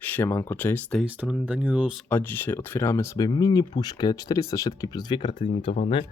Siemanko, cześć, z tej strony Danielus, a dzisiaj otwieramy sobie mini puszkę, 4 saszetki plus dwie karty limitowane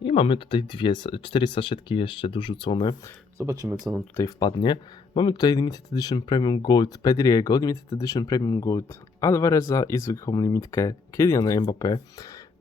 i mamy tutaj dwie, 4 saszetki jeszcze dorzucone. Zobaczymy co nam tutaj wpadnie. Mamy tutaj Limited Edition Premium Gold Pedriego, Limited Edition Premium Gold Alvareza i zwykłą limitkę Kyliana Mbappé.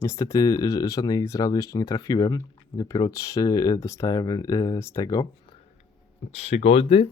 Niestety żadnej z radu jeszcze nie trafiłem, dopiero 3 dostałem e, z tego. 3 goldy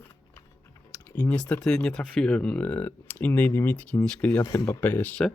i niestety nie trafiłem e, innej limitki niż Kylian Mbappé jeszcze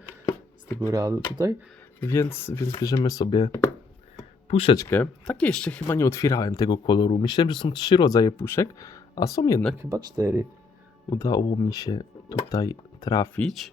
z tego Realu tutaj, więc, więc bierzemy sobie puszeczkę. Takie jeszcze chyba nie otwierałem tego koloru. Myślałem, że są trzy rodzaje puszek, a są jednak chyba cztery. Udało mi się tutaj trafić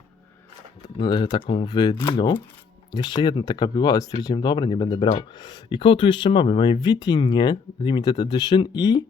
e, taką w Dino. Jeszcze jedna taka była, ale stwierdziłem, dobra, nie będę brał. I koło tu jeszcze mamy? Mamy Vitinie Limited Edition i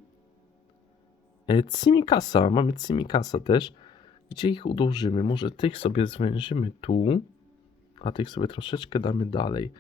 Cimikasa. Mamy Cimikasa też. Gdzie ich ułożymy? Może tych sobie zwężymy tu, a tych sobie troszeczkę damy dalej.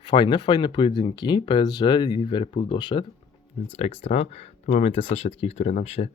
Fajne, fajne pojedynki. PSG, Liverpool doszedł, więc ekstra. Tu mamy te saszetki, które nam się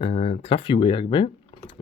e, trafiły jakby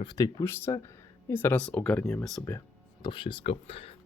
w tej puszce i zaraz ogarniemy sobie to wszystko.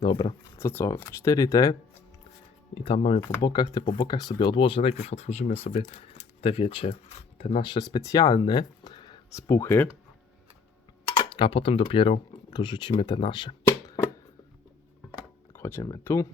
Dobra, to co? 4T i tam mamy po bokach. Te po bokach sobie odłożę. Najpierw otworzymy sobie te, wiecie, te nasze specjalne spuchy a potem dopiero dorzucimy te nasze. Kładziemy tu.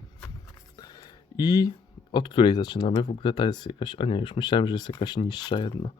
I od której zaczynamy? W ogóle ta jest jakaś. A nie, już myślałem, że jest jakaś niższa jedna.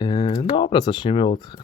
Yy, dobra, zaczniemy od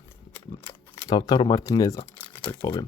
Lautaro Martineza, tak powiem.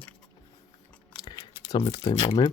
Co my tutaj mamy?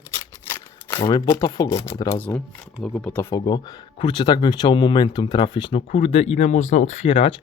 Mamy Botafogo od razu. Logo Botafogo. Kurczę, tak bym chciał momentum trafić. No kurde, ile można otwierać?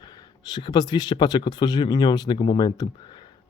Chyba z 200 paczek otworzyłem i nie mam żadnego momentum.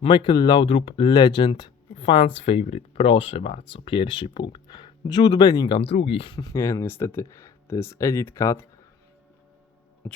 Michael Laudrup, Legend, Fans Favorite. Proszę bardzo, pierwszy punkt. Jude Bellingham, drugi. Nie, niestety. To jest Elite Cut.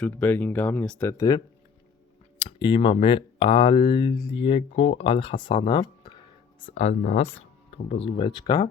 Jude Bellingham, niestety. I mamy Aliego Al-Hassana z Al-Nasr. To bazóweczka.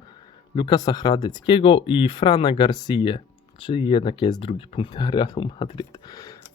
Lukasa Hradyckiego i Frana Garcia. Czyli jednak jest drugi punkt Realu Madryt.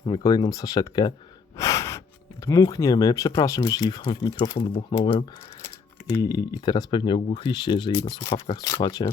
Mamy kolejną saszetkę. Dmuchniemy. Przepraszam, jeżeli wam w mikrofon dmuchnąłem. I, i, I teraz pewnie ogłuchliście, jeżeli na słuchawkach słuchacie.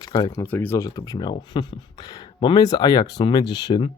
Ciekawe jak na telewizorze to brzmiało. Mamy z Ajaxu Magician,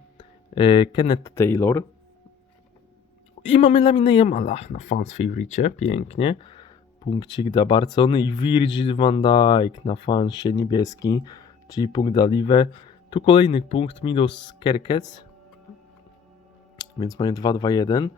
e, Kenneth Taylor. I mamy Laminę Jamala na fans favorite. Pięknie. Punkcik dla Barcony i Virgil van Dijk na fansie niebieski, czyli punkt dla Live. Tu kolejny punkt Milos Kerkec, więc mamy 2-2-1.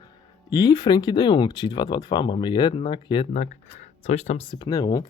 I Frankie de Jong, czyli 2-2-2. Mamy jednak, jednak coś tam sypnęło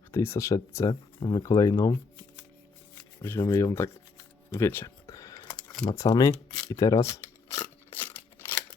w tej saszetce. Mamy kolejną. Weźmiemy ją tak, wiecie, macamy i teraz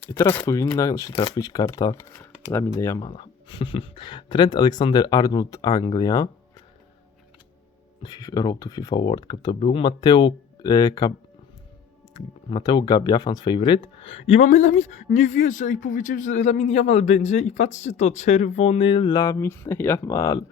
i teraz powinna się trafić karta Lamine Jamala. Trent Alexander Arnold Anglia. Road to FIFA World Cup to był. Mateo, e, Mateo Gabia, fans favorite. I mamy Lamin. Nie wierzę i powiedziałem, że Lamin Jamal będzie. I patrzcie to, czerwony Lamin Jamal.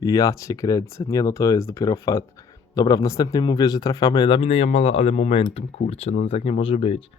Ja cię kręcę. Nie no, to jest dopiero fakt. Dobra, w następnym mówię, że trafiamy Laminę Jamala, ale momentum. Kurczę, no tak nie może być.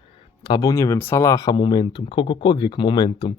Albo nie wiem, Salaha momentum, kogokolwiek momentum.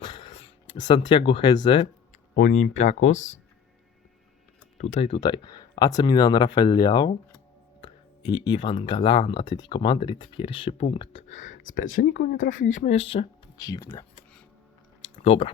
Santiago Heze, Olympiakos. Tutaj, tutaj. AC Milan, Rafael Leao. I Iwan Galan, Atletico Madryt. Pierwszy punkt. Z nikogo nie trafiliśmy jeszcze? Dziwne. Dobra.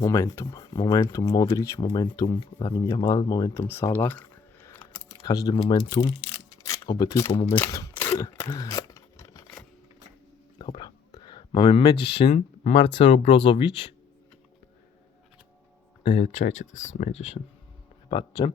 Momentum. Momentum Modric, momentum Lamin Yamal, momentum Salah. Każdy momentum. Oby tylko momentum. Mamy Medicine, Marcelo Brozowicz. Yy, czekajcie, to jest Medicine. Wybaczcie.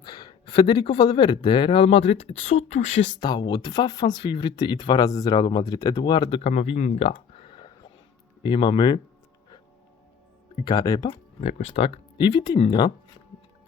Federico Valverde, Real Madrid. Co tu się stało? Dwa fans faworyty i dwa razy z Realu Madrid. Eduardo Camavinga. I mamy Gareba, jakoś tak. I Vitinha.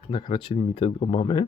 Na kracie limited go mamy.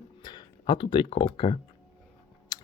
A tutaj Kokę.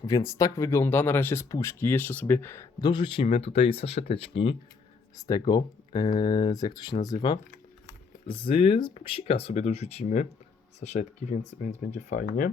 Więc tak wygląda na razie z puszki. Jeszcze sobie dorzucimy tutaj saszeteczki z tego, e, z jak to się nazywa, z, z buksika sobie dorzucimy saszetki, więc, więc będzie fajnie.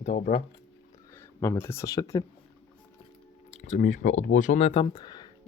Dobra, mamy te saszety, które mieliśmy odłożone tam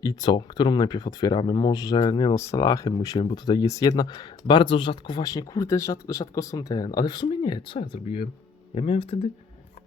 I co? Którą najpierw otwieramy? Może, nie no, z Salachem musimy, bo tutaj jest jedna. Bardzo rzadko właśnie, kurde, rzad, rzadko są ten. Ale w sumie nie, co ja zrobiłem? Ja miałem wtedy...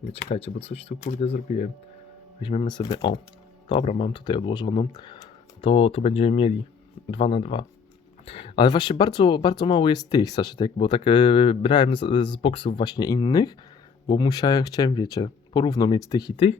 Nie, czekajcie, bo coś tu kurde zrobiłem. Weźmiemy sobie, o, dobra, mam tutaj odłożoną. To, to będziemy mieli 2 na 2 Ale właśnie bardzo, bardzo mało jest tych saszetek, bo tak e, brałem z, z boksów właśnie innych, bo musiałem, chciałem, wiecie, porówno mieć tych i tych,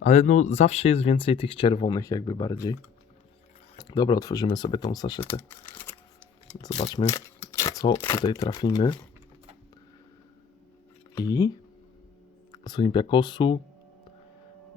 ale no zawsze jest więcej tych czerwonych jakby bardziej. Dobra, otworzymy sobie tą saszetę. Zobaczmy, co tutaj trafimy. I z Olympiakosu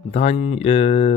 Dani,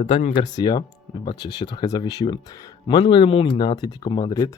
e, Dani Garcia. Wybaczcie, się trochę zawiesiłem. Manuel Molina, Atletico Madryt.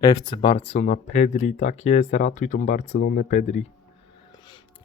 FC Barcelona, Pedri, tak jest. Ratuj tą Barcelonę, Pedri.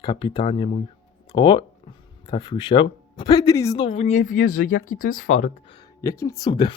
Kapitanie mój. O, trafił się. Pedri znowu nie wierzy, jaki to jest fart. Jakim cudem.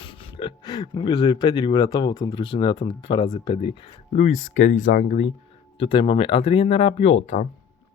Mówię, że Pedri uratował tą drużynę, a tam dwa razy Pedri. Luis Kelly z Anglii. Tutaj mamy Adriana Rabiota.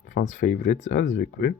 Fans favorite, ale zwykły.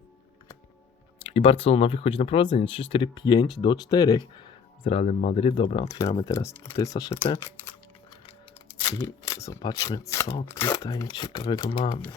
I Barcelona wychodzi na prowadzenie 3-4-5 do 4 z Realem Madryt. Dobra, otwieramy teraz tutaj saszetę. I zobaczmy, co tutaj ciekawego mamy.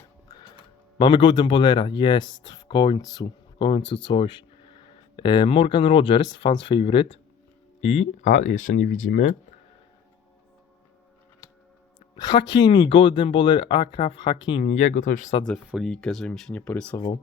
Mamy Golden Bowlera, jest, w końcu, w końcu coś. E, Morgan Rogers, fans favorite. I, a jeszcze nie widzimy. Hakimi, Golden Bowler, Akraf Hakimi. Jego to już wsadzę w folijkę, żeby mi się nie porysował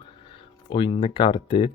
o inne karty.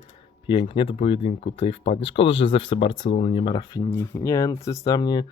Pięknie, do pojedynku tutaj wpadnie. Szkoda, że z FC Barcelony nie ma Rafinni. Nie, no to jest dla mnie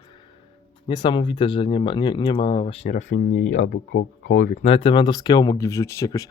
niesamowite, że nie ma, nie, nie ma właśnie Rafinni albo kogokolwiek. Nawet Lewandowskiego mogli wrzucić jakoś.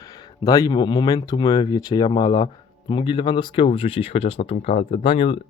Mo- momentum, e, wiecie, Jamala. Mogli Lewandowskiego wrzucić chociaż na tą kartę. Daniel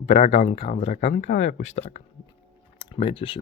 Braganka. Braganka? Jakoś tak. Będzie się.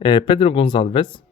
E, Pedro Gonzalez.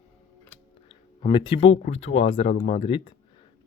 Mamy Thibaut Courtois z Realu Madrid.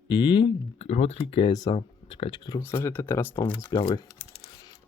I Rodrigueza. Czekajcie, którą saszetę teraz tą z białych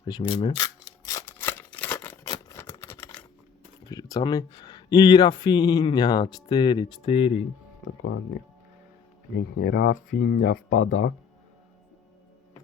weźmiemy. Wyrzucamy. I Rafinha. 4, 4. Dokładnie. Pięknie. Rafinha wpada.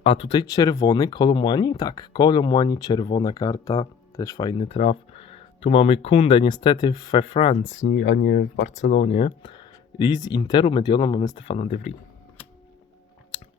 A tutaj czerwony Kolomłani? Tak, Kolomłani, czerwona karta. Też fajny traf. Tu mamy Kundę, niestety we Francji, a nie w Barcelonie. I z Interu Mediona mamy Stefana De Vries.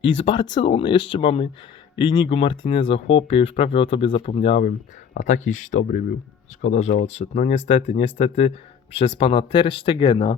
I z Barcelony jeszcze mamy Inigo Martineza. Chłopie, już prawie o tobie zapomniałem. A takiś dobry był. Szkoda, że odszedł. No niestety, niestety przez pana Ter Stegena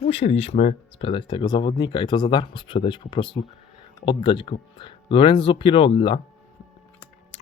musieliśmy sprzedać tego zawodnika. I to za darmo sprzedać, po prostu oddać go. Lorenzo Pirolla,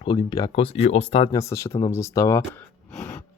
Olympiakos. I ostatnia saszeta nam została.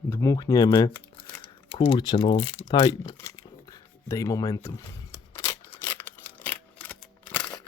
Dmuchniemy. Kurczę, no daj, daj momentum.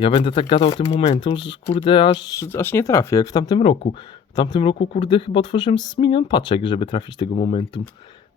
Ja będę tak gadał tym momentum, że kurde, aż, aż nie trafię, jak w tamtym roku. W tamtym roku, kurde, chyba otworzyłem z milion paczek, żeby trafić tego momentum.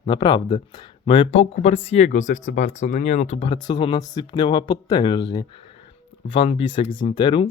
Naprawdę. Mamy Pałku Barsiego z FC Barcelony. Nie no, tu Barcelona sypnęła potężnie. Van Bisek z Interu.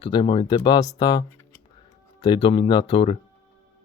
Tutaj mamy Debasta. Tutaj dominator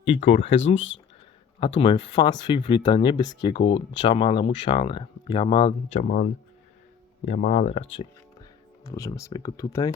Igor Jesus. A tu mamy fast favorita niebieskiego Jamala Musiale. Jamal, Jamal, Jamal raczej. Włożymy sobie go tutaj.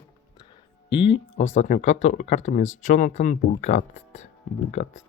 I ostatnią kartą, kartą jest Jonathan Bulgat. Bulgat.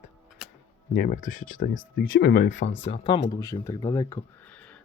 Nie wiem jak to się czyta niestety. Gdzie my mamy fansy? A tam odłożyłem tak daleko.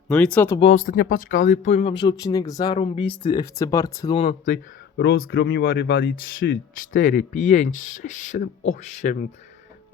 No i co, to była ostatnia paczka, ale powiem wam, że odcinek zarąbisty. FC Barcelona tutaj rozgromiła rywali 3, 4, 5, 6, 7, 8.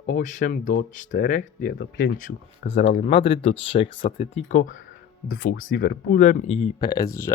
8 do 4, nie do 5 z Realem Madryt, do 3 z Atletico, 2 z Liverpoolem i PSG.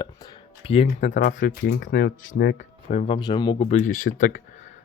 Piękne trafy, piękny odcinek. Powiem wam, że mogłoby się tak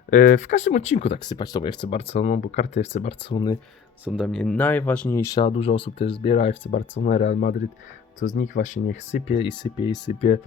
e, w każdym odcinku tak sypać tą FC Barceloną, bo karty FC Barcelony są dla mnie najważniejsze, dużo osób też zbiera FC Barcelona, Real Madryt, to z nich właśnie niech sypie i sypie i sypie.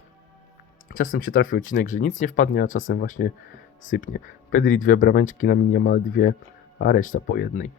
Czasem się trafi odcinek, że nic nie wpadnie, a czasem właśnie sypnie. Pedri dwie brameczki, na minimal dwie, a reszta po jednej.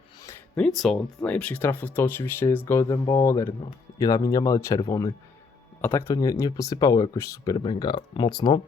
No i co? Z najlepszych trafów to oczywiście jest Golden Baller, no. I na minimal czerwony. A tak to nie, nie posypało jakoś super mega mocno.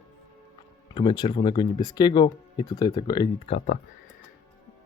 Tu mamy czerwonego i niebieskiego i tutaj tego Elite Cata.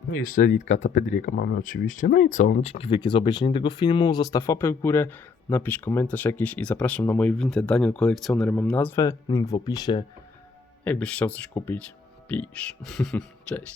No i jeszcze Elite Cata Pedriego mamy oczywiście. No i co? Dzięki wielkie za obejrzenie tego filmu. Zostaw łapę w górę, napisz komentarz jakiś i zapraszam na moje Vinted Daniel Kolekcjoner. Mam nazwę, link w opisie. Jakbyś chciał coś kupić, pisz. Cześć.